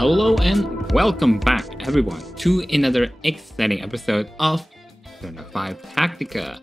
Hello and welcome back, everyone, to another exciting episode of Persona 5 Tactica.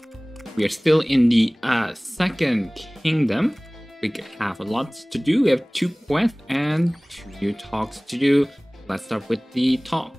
We are still in the uh, second kingdom. We have lots to do. We have two quests and two new talks to do. Let's start with the talk.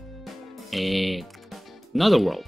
A another world.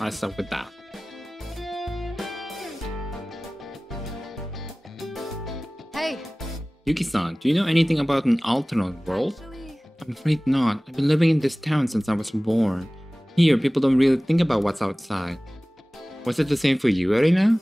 Let's start with that. Hey, Yuki-san, do you know anything about an alternate world? I'm afraid not. I've been living in this town since I was born. Here, people don't really think about what's outside. Was it the same for you, Erina?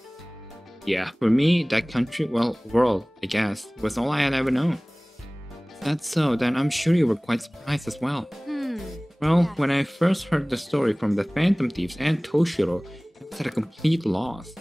Yeah, for me, that country, well, world, I guess, was all I had ever known. If that's so, then I'm sure you were quite surprised as well. hmm. Well, Yeah. when I first heard the story from the Phantom Thieves and Toshiro, I was at a complete loss.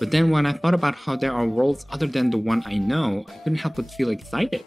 But then when I thought about how there are worlds other than the one I know, I couldn't help but feel excited.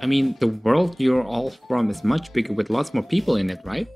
I mean, the world you're all from is much bigger with lots more people in it, right?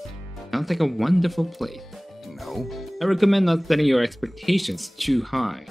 Sounds like a wonderful place. No. I recommend not setting your expectations too high.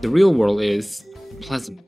The real world is pleasant,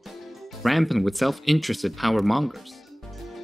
rampant with self interested power mongers.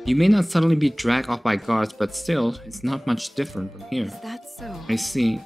You may not suddenly be dragged off by guards, but still, it's not much different from here. Is that so? I see.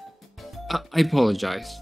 Uh, I apologize.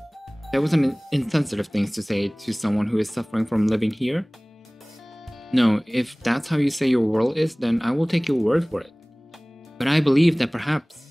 That was an insensitive thing to say to someone who is suffering from living here. No, if that's how you say your world is, then I will take your word for it. But I believe that perhaps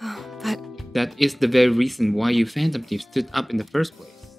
but that is the very reason why you Phantom Thieves stood up in the first place.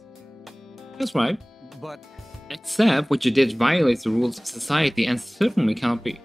That's right. But Except what you did violates the rules of society and certainly cannot be.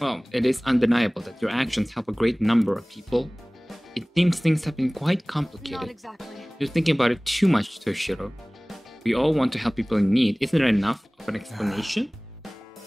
Well, it is undeniable that your actions help a great number of people. It seems things have been quite not complicated. exactly. You're thinking about it too much, Toshiro. We all want to help people in need. Isn't that enough of an explanation?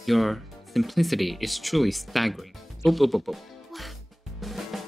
Your simplicity is truly staggering. Oop, oop, oop, oop.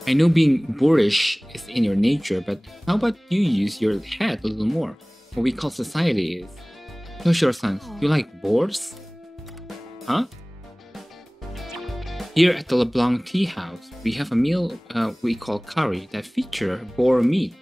I know being boorish is in your nature, but how about you use your head a little more? What we call society is. Toshiro-san, you like boars? Huh? Here at the LeBlanc Tea House, we have a meal uh, we call curry that feature boar meat.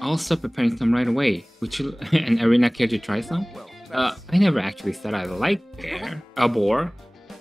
I'll start preparing some right away. Would you and Erina care to try some? well, Uh, I never actually said I like bear. A boar.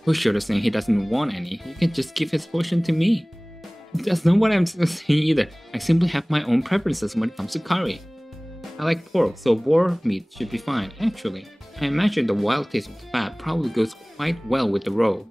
Toshiro saying he doesn't want any. You can just give his portion to me. That's not what I'm saying either. I simply have my own preferences when it comes to curry. I like pork, so boar meat should be fine. Actually, I imagine the wild taste of the fat probably goes quite well with the roe.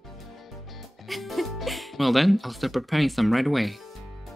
well then, I'll start preparing some right away.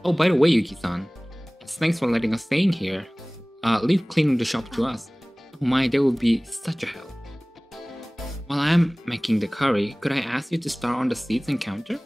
Oh, by the way, Yuki-san, thanks for letting us stay in here. Uh, leave cleaning the shop to us. Oh my, that would be such a help. While I'm making the curry, could I ask you to start on the seats and counter?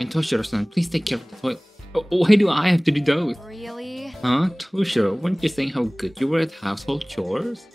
And Toshiro-san, please take care of the toilet. Oh, why do I have to do those? Really? Huh? Toshiro, weren't you saying how good you were at household chores?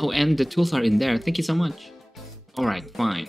Oh, and the tools are in there. Thank you so much. Alright, fine.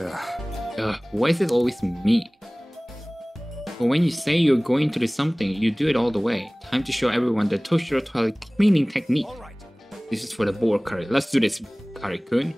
ugh, Ugh, why is it always me? But when you say you're going to do something, you do it all the way. Time to show everyone the Toshiro toilet cleaning technique. all right. This is for the boar curry. Let's do this, Curry-kun.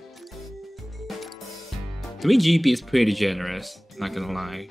3 GB is pretty generous, not gonna lie.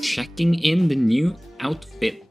Checking in the new outfit.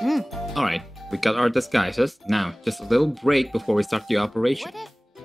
Hmm. Alright, we got our disguises. Now, just a little break before we start the operation.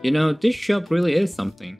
You know, this shop really is something.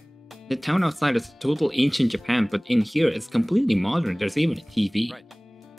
The town outside is total ancient Japan, but in here it's completely modern. There's even a TV. Right.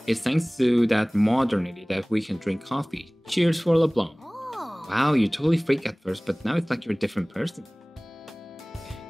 It's thanks to that modernity that we can drink coffee. Cheers for LeBlanc. Oh. Wow, you totally freaked at first, but now it's like you're a different person.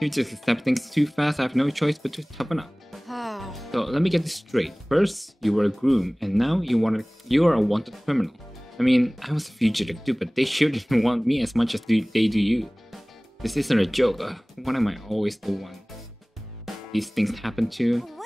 You just accept things too fast, I have no choice but to toughen up. Oh. So let me get this straight. First, you were a groom, and now you want you are a wanted criminal. I mean, I was a fugitive too, but they sure didn't want me as much as do, they do you. This isn't a joke. Uh, why am I always the one these things happen to?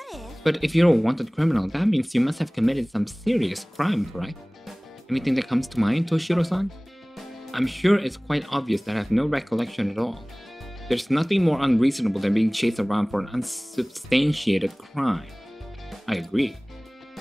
What if? But if you're a wanted criminal, that means you must have committed some serious crime, correct? Anything that comes to mind, Toshiro-san? I'm sure it's quite obvious that I have no recollection at all. There's nothing more unreasonable than being chased around for an unsubstantiated crime. I agree.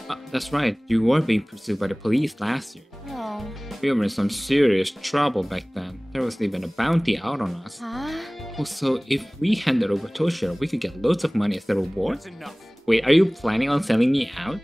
Uh, that's right, you were being pursued by the police last year. Oh. We were in some serious trouble back then. There was even a bounty out on us. Huh? Also, if we handed over Toshiro, we could get loads of money as a reward. That's enough. Wait, are you planning on selling me out?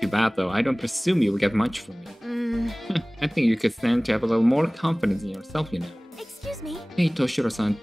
Too bad though, I don't presume you will get much from me. Mm. I think you could stand to have a little more confidence in yourself, you know. Excuse me. Hey, Toshiro-san.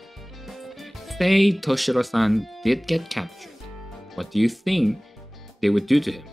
say Toshiro-san did get captured, what do you think they would do to him?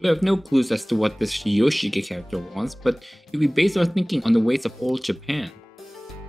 We have no clues as to what this Yoshiki character wants, but if we base our thinking on the ways of old Japan,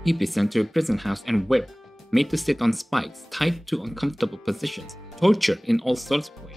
he'd be sent to a prison house and whipped, made to sit on spikes, tied to uncomfortable positions, tortured in all sorts of ways.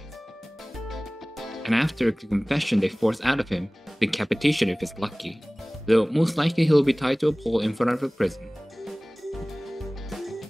And after the confession they force out of him, decapitation if he's lucky, though most likely he'll be tied to a pole in front of the prison.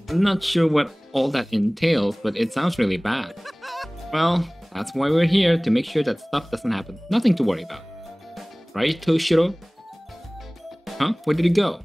I'm not sure what all that entails, but it sounds really bad. Well, that's why we're here, to make sure that stuff doesn't happen. Nothing to worry about. Right, Toshiro? Huh? Where did he go?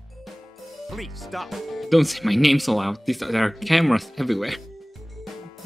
Please stop. Don't say my name so loud. These are, there are cameras everywhere.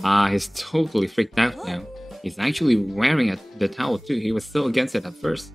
Ah, he's totally freaked out now. He's actually wearing a, the towel too. He was so against it at first.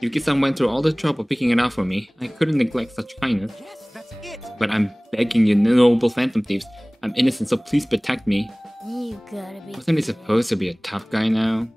Yuki-san went through all the trouble picking it out for me. I couldn't neglect such kindness. Yes, that's it. But I'm begging you, noble phantom thieves. I'm innocent, so please protect me. You gotta be. Wasn't he supposed to be a tough guy now?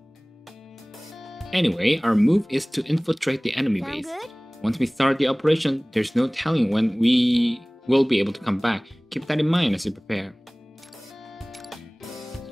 Anyway, our move is to infiltrate the enemy Sound base. good? Once we start the operation, there's no telling when we will be able to come back. Keep that in mind as you prepare.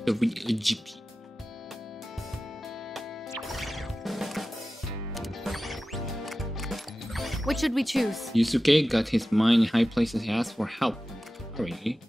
The GP. Which should we choose? Yusuke got his mind in high places. He asked for help. Hurry.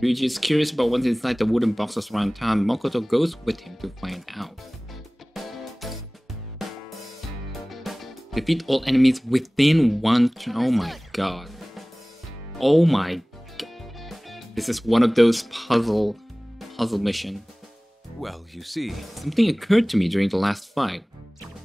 Ryuji is curious about what's inside the wooden boxes around town. Makoto goes with him to find out. Defeat all enemies within one turn. Oh my god. Oh my god. This is one of those puzzle puzzle mission. Well, you see, Something occurred to me during the last fight.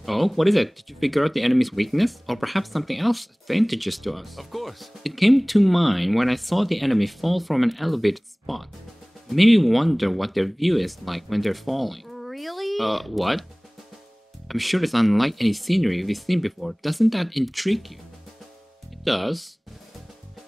Oh, what is it? Did you figure out the enemy's weakness? Or perhaps something else advantageous to us? of course. It came to mind when I saw the enemy fall from an elevated spot. It made me wonder what their view is like when they're falling. Really? Uh, what? I'm sure it's unlike any scenery we've seen before. Doesn't that intrigue you? It does.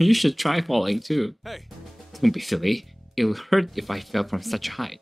You should try falling too. Hey, Don't be silly. It'll hurt if I fell from such a height.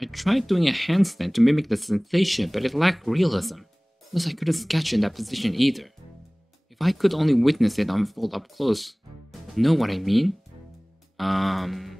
I tried doing a handstand to mimic the sensation, but it lacked realism. Plus, I couldn't sketch in that position either. If I could only witness it unfold up close, know what I mean? Um,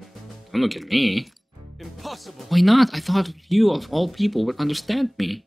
don't look at me. impossible. Why not? I thought you, of all people, would understand me.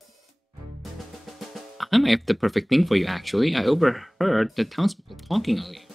I might have the perfect thing for you, actually. I overheard the townspeople talking earlier.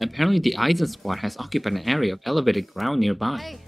Apparently, the Eisen squad has occupied an area of elevated ground nearby. Hey,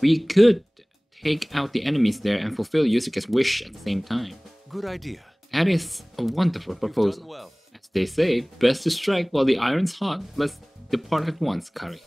We could take out the enemies there and fulfill Yusuke's wish at the same time. Good idea. That is a wonderful proposal. well. As they say, best to strike while the iron's hot. Let's depart at once, Kari.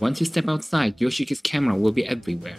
Once you step outside, Yoshiki's camera will be everywhere.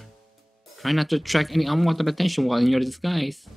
Try not to attract any unwanted attention while in your disguise.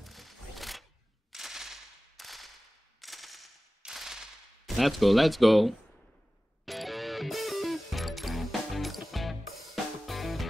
Let's go, let's go.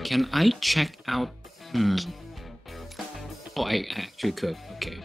Can I check out? Hmm. Oh, I I actually could. Okay.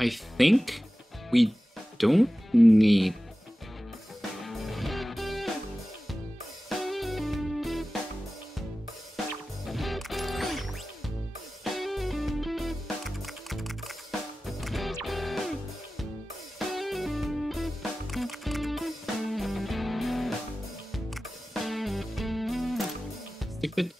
I think we don't need.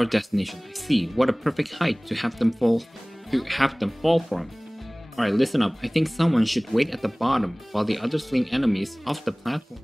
Our destination. I see. What a perfect height to have them fall to have them fall from. Alright, listen up. I think someone should wait at the bottom while the others fling enemies off the platform.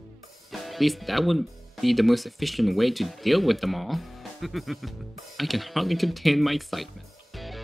At least that would be the most efficient way to deal with them all. I can hardly contain my excitement.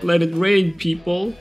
Let it rain, people!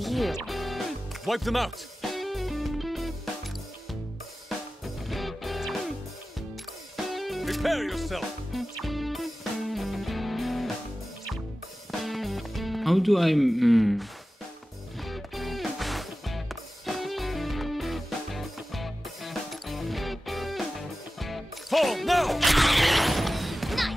Show you. Wipe them out. Prepare yourself. How do I? Hmm.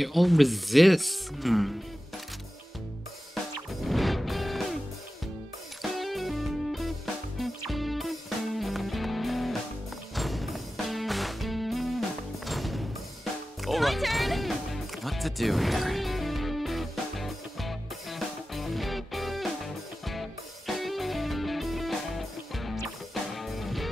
They all resist. Hmm.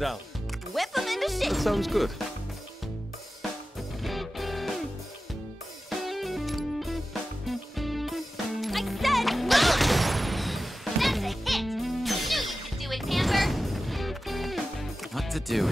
Down. Whip them into shape. sounds good. I said move. That's a hit. Knew you could do it, Panther. What to do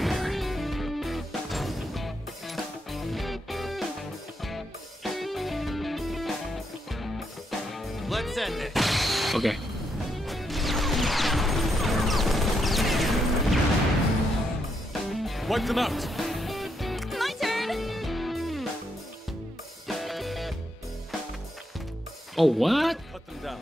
Oh what? Cut them down.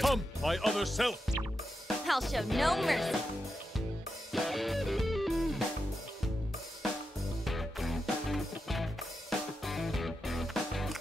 Come, my other self. I'll show no mercy.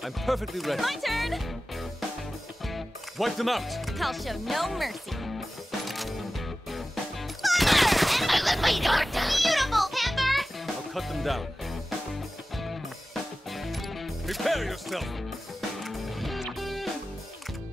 I'm perfectly ready. My turn. Wipe them out. I'll show no mercy. I'll cut them down. Prepare yourself.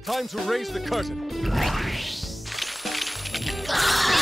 Time to raise the curtain.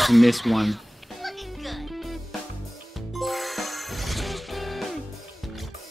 I missed one. Looking good.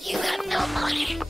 You have no money.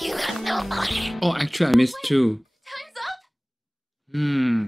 You have no money. Oh, actually, I missed two. Time's up. Hmm.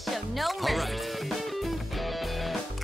Show no mercy. right.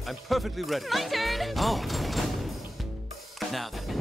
I'm perfectly ready. My turn. Oh. Now then.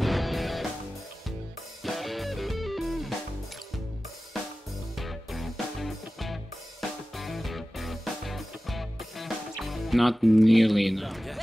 Not nearly enough.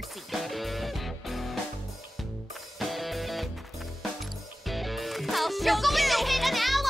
Mercy. I'll show you. hit an ally!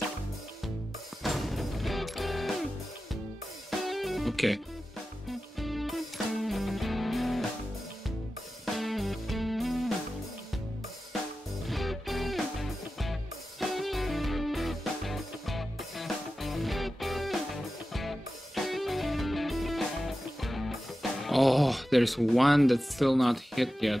There's one that's still not hit yet.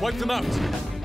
Wipe them out.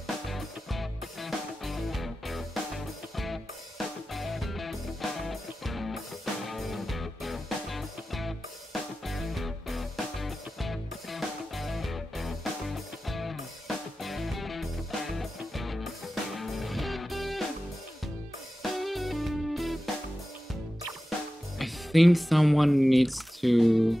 Think someone needs to.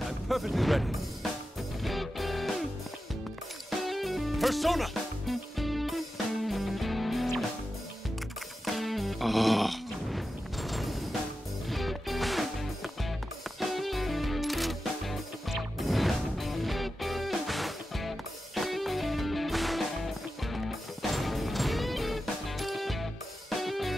I'm perfectly ready.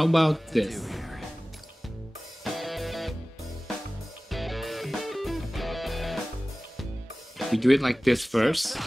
How about this? We do it like this first.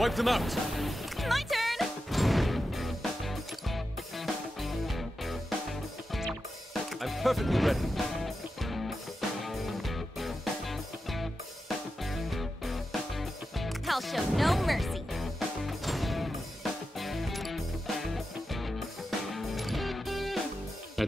Wipe them out.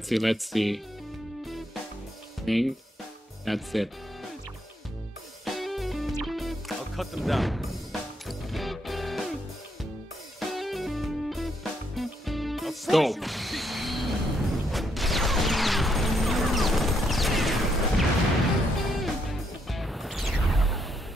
Let's see, let's see. I think that's it. I'll cut them down. I'll Go. you to pieces.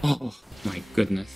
Oh my goodness.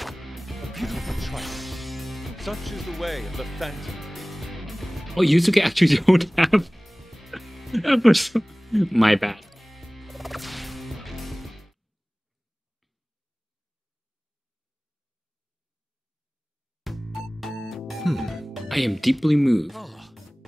A beautiful triumph. Such is the way of the phantom. Oh, Yusuke actually don't have My bad. Hmm. I am deeply moved.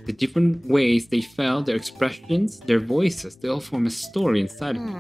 The different ways they felt, their expressions, their voices, they all form a story inside of me.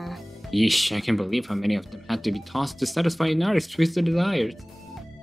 Yeesh, I can't believe how many of them had to be tossed to satisfy Inari's twisted desires.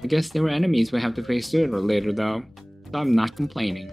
I guess they were enemies we have to face sooner or later though, so I'm not complaining.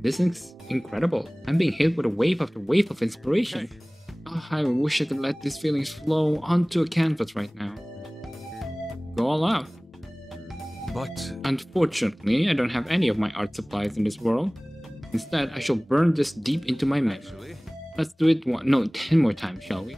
This is incredible. I'm being hit with a wave after wave of inspiration. Okay. Oh, I wish I could let these feelings flow onto a canvas right now. Go all out. But Unfortunately, I don't have any of my art supplies in this world. Instead, I shall burn this deep into my memory. actually, Let's do it one, no, ten more times, shall we?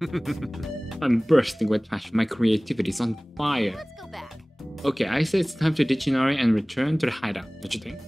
I'm bursting with passion. My creativity is on fire. Let's go back. Okay, I say it's time to ditch Inari and return to the hideout. don't you think?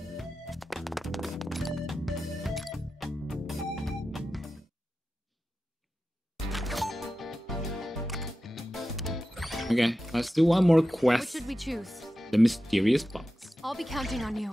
Okay, let's do one more quest. What quest. should we choose? The mysterious box. I'll be counting on you.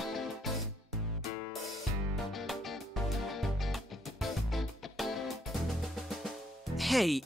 Hey,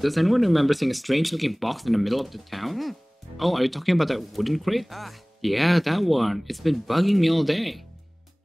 Does anyone remember seeing a strange looking box in the middle of the town? Oh, are you talking about that wooden crate? ah, Yeah, that one. It's been bugging me all day.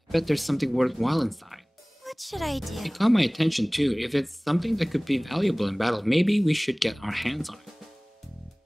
I bet there's something worthwhile inside. What should I do? It caught my attention too. If it's something that could be valuable in battle, maybe we should get our hands on it.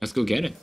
Let's go get it.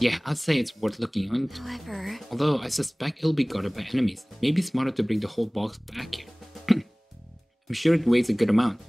Yeah, I'd say it's worth looking into. However, Although I suspect it'll be guarded by enemies. Maybe smarter to bring the whole box back here. I'm sure it weighs a good amount,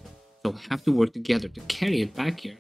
so we'll have to work together to carry it back here.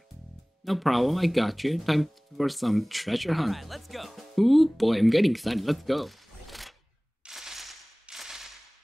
No problem, I got you. Time for some treasure hunt. alright, let's go. Ooh boy, I'm getting excited. Let's go.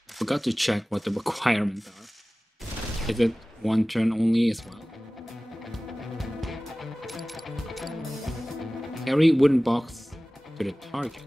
I forgot to check what the requirements are. Is it one turn only as well? Carry wooden box to the target.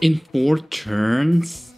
In four turns?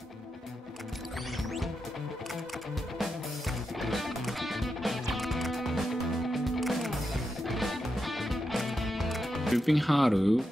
Dripping Haru.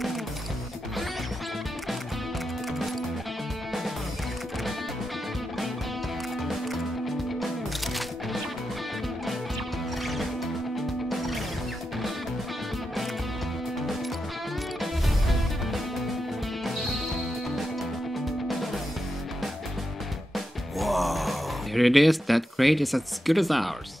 It is, that crate is as good as ours.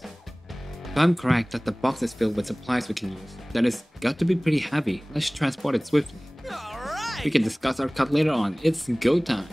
If I'm correct that the box is filled with supplies we can use, then it's got to be pretty heavy. Let's transport it swiftly. We can discuss our cut later on. It's go time.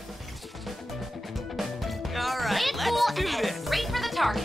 Play it cool and head straight for the target.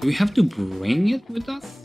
Do we have to bring it with us?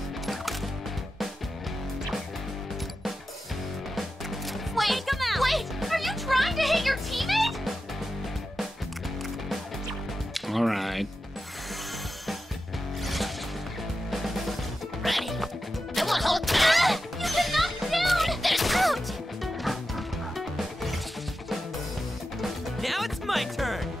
My turn.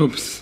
Oops.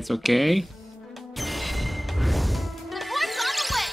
It's okay. Support's on the way.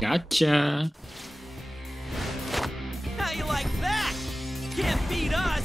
Gotcha. How you like that? You can't beat us.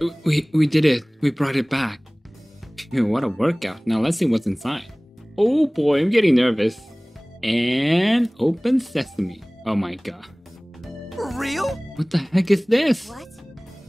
We we did it. We brought it back. Phew, what a workout. Now let's see what's inside. Oh boy, I'm getting nervous. And open sesame. Oh my god. For real? What the heck is this? What?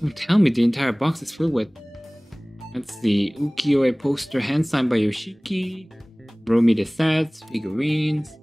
Don't tell me the entire box is filled with. Let's see. Ukiyo-e poster hand signed by Yoshiki. Bromide sets, figurines.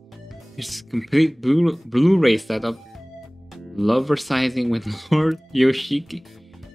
There's complete Blu- Blu-ray setup. Lover sizing with Lord Yoshiki.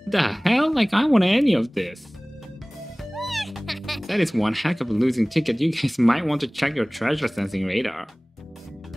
The hell? Like I want any of this. That is one heck of a losing ticket. You guys might want to check your treasure sensing radar.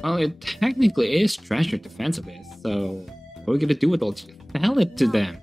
Well, it technically is treasure defensiveness, so what are we gonna do with all this? Sell it to them.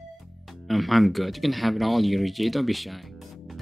Um, I'm good. You can have it all, Ryuji. Don't be shy.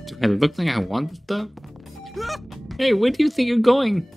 Do I look like I want the stuff? hey, where do you think you're going?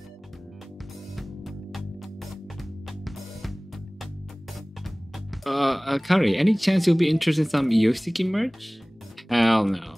Uh, uh, Kari, any chance you'll be interested in some Yoshiki merch? Hell no.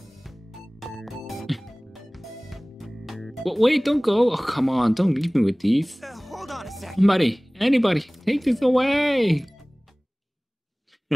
But wait, don't go. Oh, come on, don't leave me with these. Uh, hold on a second. Somebody, anybody, take this away.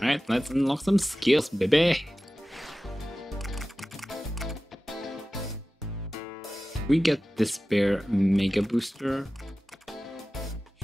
Alright, let's unlock some skills, baby. We get Despair Mega Booster.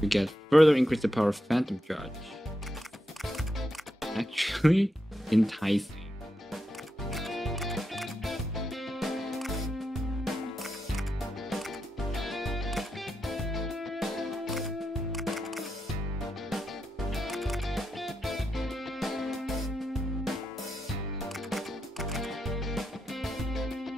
We get further increase the power of Phantom Charge. Actually, enticing.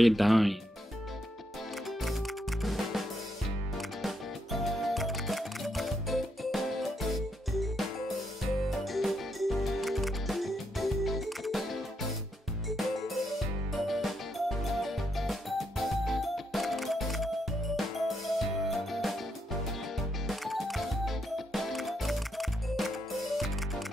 Afraid dying.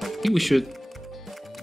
I think we should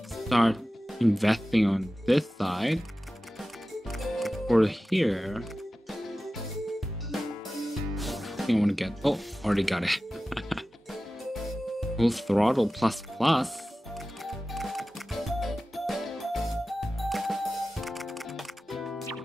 start investing on this side. For here, I think I want to get. Oh, already got it. Full throttle plus plus.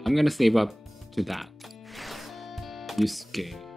I'm gonna save up to that. Yusuke. Suppose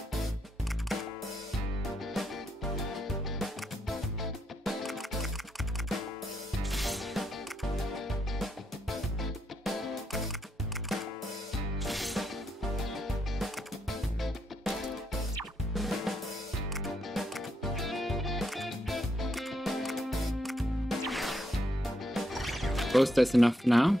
that's enough for now.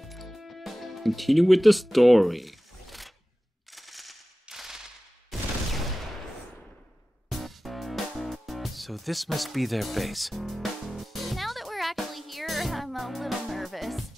Continue with the story. So this must be their base. Now that we're actually here, I'm a little nervous.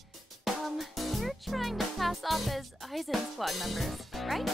Um, we're trying to pass off as Aizen squad members, right?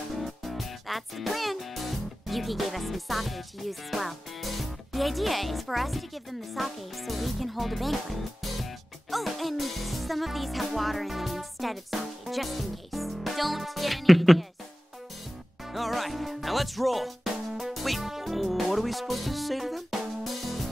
That's the plan. Yuki gave us some sake to use as well. The idea is for us to give them the sake so we can hold a banquet. Oh, and some of these have water in them instead of sake, just in case. Don't get any ideas. All right, now let's roll. Wait, what are we supposed to say to them?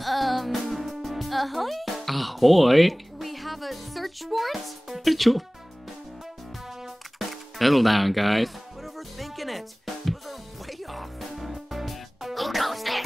Um, ahoy? Ahoy! We have a search warrant? Achoo. Settle down, guys. What overthinking it? Those are way off. Who goes there?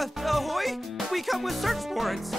Uh, ahoy! We come with search warrants.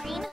Green?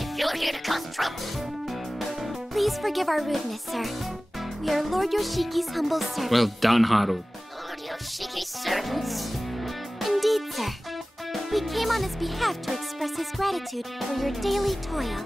If you're here to cause trouble. Please forgive our rudeness, sir. We are Lord Yoshiki's humble servants. Well done, Haru. Lord Yoshiki's servants? Indeed, sir. We came on his behalf to express his gratitude for your daily toil.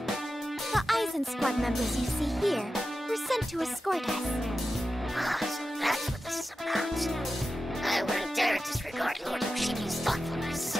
The Aizen squad members you see here were sent to escort us. So that's what this is about. I wouldn't dare disregard Lord Yoshiki's thoughtfulness.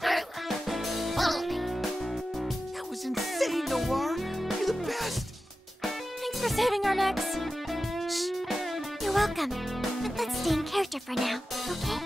Very well. Follow me. That was insane, Noir. You're the best. Thanks for saving our necks. Shh. You're welcome. But let's stay in character for now, okay?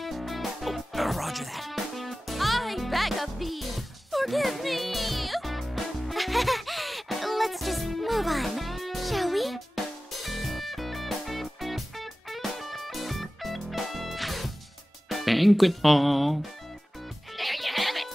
Oh, uh, roger that. I beg of thee, forgive me! Banquet hall. There you have it.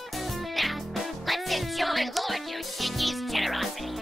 Now, let's enjoy Lord Yoshiki's generosity.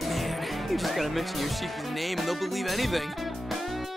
Man, you just gotta mention Yoshiki's name and they'll believe anything.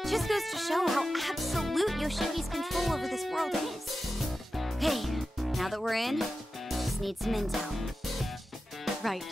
Just goes to show how absolute Yoshiki's control over this world is. Hey, now that we're in, just need some intel. Right.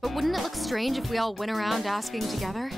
But wouldn't it look strange if we all went around asking together?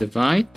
Divide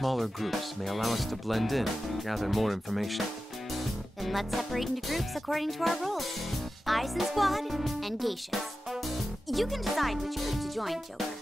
smaller groups may allow us to blend in and gather more information. Then let's separate into groups according to our roles. Aizen Squad and Geishas. You can decide which group to join, Joker.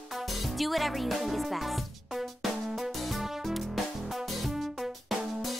Do whatever you think is best.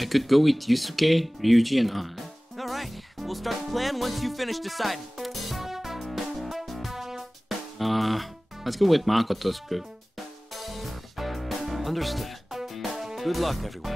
I could go with Yusuke, Ryuji, and An. All right, we'll start the plan once you finish deciding. Uh, let's go with Makoto's group. Good luck, everyone.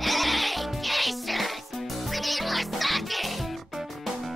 Hey, geishas! We need more sake!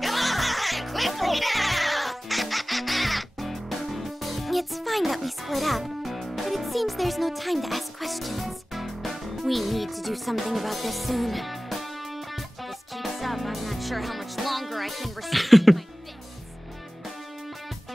Come on, quickly oh. now! It's fine that we split up, but it seems there's no time to ask questions. We need to do something about this soon. If this keeps up, I'm not sure how much longer I can receive my fists.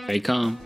Very calm.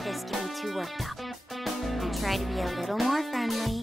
Something this get me too worked up. I'll try to be a little more friendly.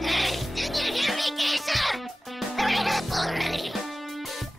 Hey, did you hear me, Geisha? Hurry up already!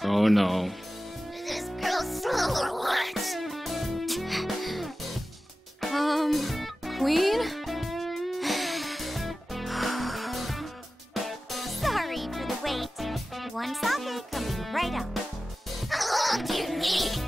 Oh no. Is this girl slow or what? Um, Queen? Sorry for the wait. One sake coming right up. How long do you need?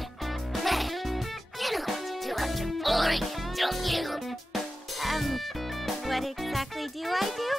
Exactly do I do?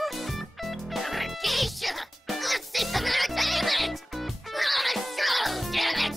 You're a geisha! Let's see some entertainment! We're on a show, damn it!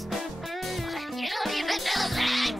What, you don't even know that?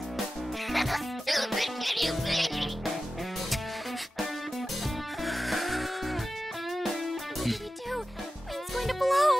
How stupid can you be? What do we do? Wind's going to blow.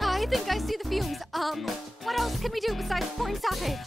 I think I see the fumes. Um, what else can we do besides pouring sake?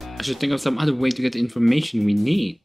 I should think of some other way to get the information we need.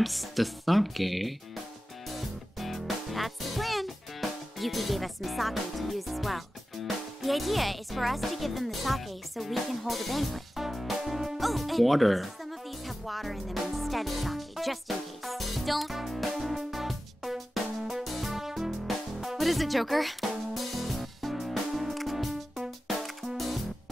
Perhaps the sake. That's the plan. Yuki gave us some sake to use as well. The idea is for us to give them the sake so we can hold a banquet. Oh, and Water. some of these have water in them instead of sake, just in case. Don't What is it, Joker?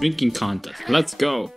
Drinking contest. Let's go.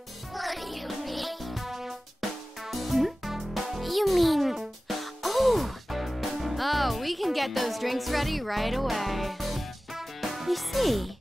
Right away. you see.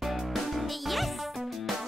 Yes.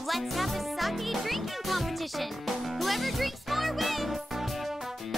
Let's have a sake drinking competition. Whoever drinks more wins.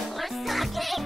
More sake?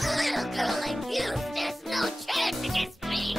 a little girl like you, there's no chance against me!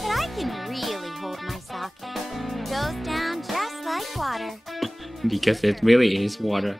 but I can really hold my sake. Goes down just like water. Because it really is water.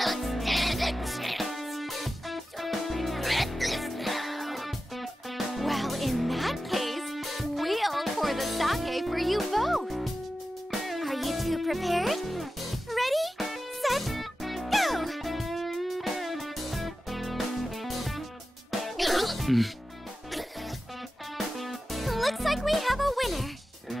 Looks like we have a winner.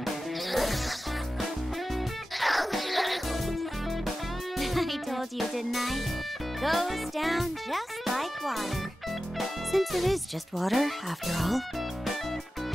I told you, didn't I? Goes down just like water. Since it is just water, after all.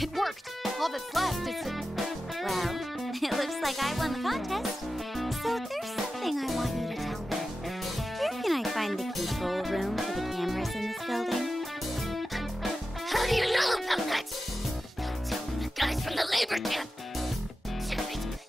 It worked. All that's left is. Well, it looks like I won the contest. So there's something I want you to labor camp! Damn!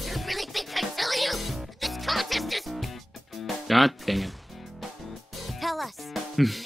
You really think I tell you? This contest is... God dang it. Tell us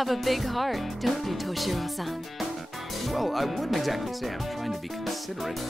have a big heart, don't you, Toshiro-san? Well, I wouldn't exactly say I'm trying to be considerate.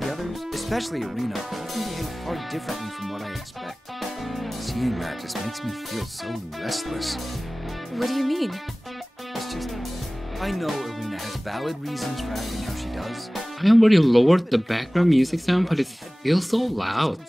The others, especially Erina, often behave far differently from what I expect. Seeing that just makes me feel so restless. What do you mean? It's just, I know Erina has valid reasons for acting how she does. I already lowered the background music sound, but it feels so loud.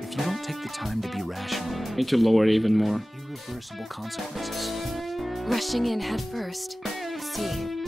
If you don't take the time to be rational, I need to lower it even more. Irreversible consequences. Rushing in head first. See.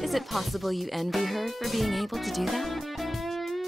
Is it possible you envy her for being able to do that?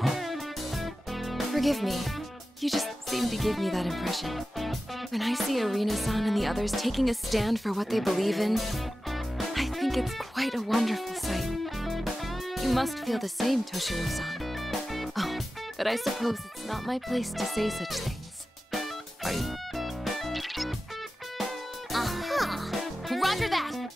Huh? Forgive me. You just seem to give me that impression. When I see Erina-san and the others taking a stand for what they believe in, I think it's quite a wonderful sight. You must feel the same, Toshiro-san. Oh, but I suppose it's not my place to say such things. I,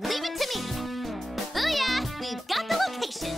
Leave it to me! Booyah! We've got the location!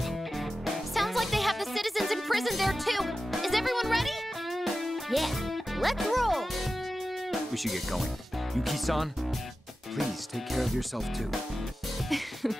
Sounds like they have the citizens imprisoned there, too. Is everyone ready? Yeah, let's roll! We should get going. Yuki-san, please take care of yourself, too.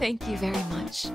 Thank you very much.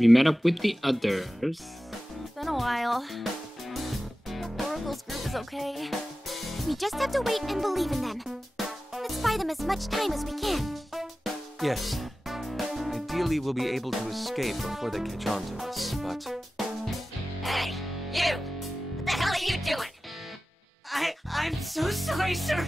We met up with the others. It's been a while okay. We just have to wait and believe in them. Let's buy them as much time as we can. Yes. Ideally, we'll be able to escape before they catch on to us, but Hey, you! What the hell are you doing? I I'm so sorry, sir.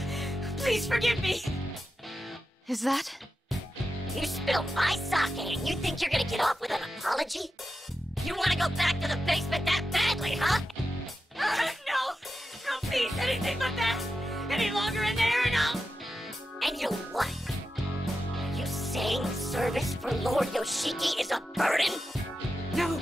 Please forgive me. Is that? You spilled my sake and you think you're gonna get off with an apology? Any longer in there, and I'll. And you what? You saying service for Lord Yoshiki is a burden? No,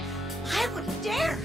I wouldn't dare.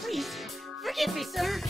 Please, forgive me, sir.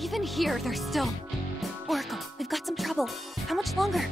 Even here, they're still. Oracle, we've got some trouble. How much longer?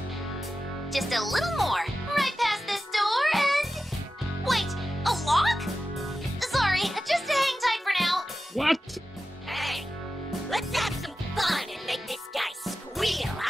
Just a little more.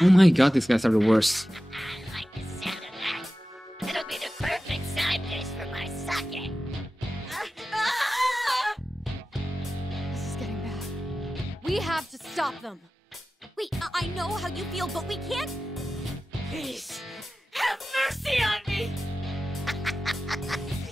Oh my god, these guys are the worst. I like the sound of that. It'll be the perfect side dish for my sake. This is getting bad. We have to stop them. Wait, I, I know how you feel, but we can't. Please, have mercy on me.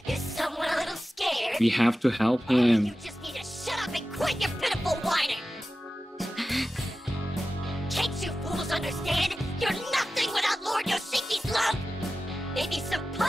Is someone a little scared? We have to help You him. just need to shut up and quit your pitiful whining.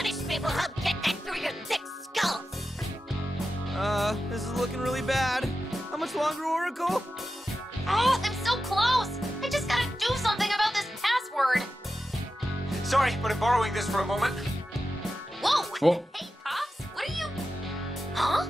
Punishment will help get that through your thick skulls. Uh, this is looking really bad. How much longer, Oracle? Oh, I'm so close. I just gotta do something about this password. Sorry, but I'm borrowing this for a moment. Whoa! Oh. Hey, Pops, what are you. Huh?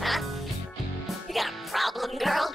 Huh? You got a problem, girl?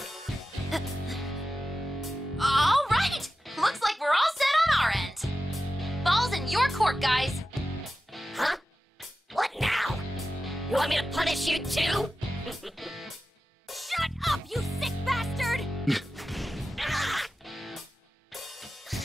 Your court, guys. Huh? What now? You want me to punish you too? Shut up, you sick bastard! Ah!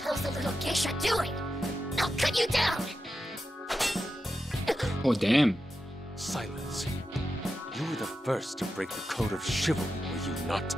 How's the little geisha doing? I'll cut you down. Oh damn. silence. You were the first to break the code of chivalry, were you not?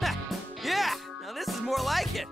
Yeah, now this is more like it.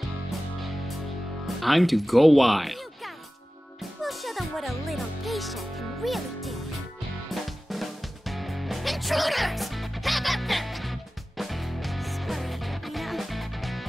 Time to go wild. You got it. We'll show them what a little geisha can really do. Intruders! How about them? Sorry, Rena.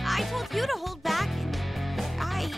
I told you to hold back, and I.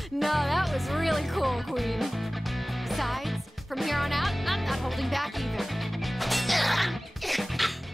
no, that was really cool, Queen. Besides, from here on out, I'm not holding back either.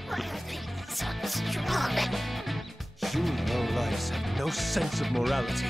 Why are they so strong? You lowlifes have no sense of morality.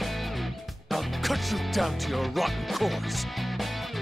I'll cut you down to your rotten cores.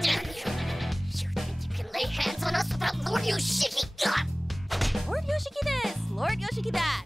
Damn you! You think you can lay hands on us without Lord Yoshiki? God! Lord Yoshiki this, Lord Yoshiki that.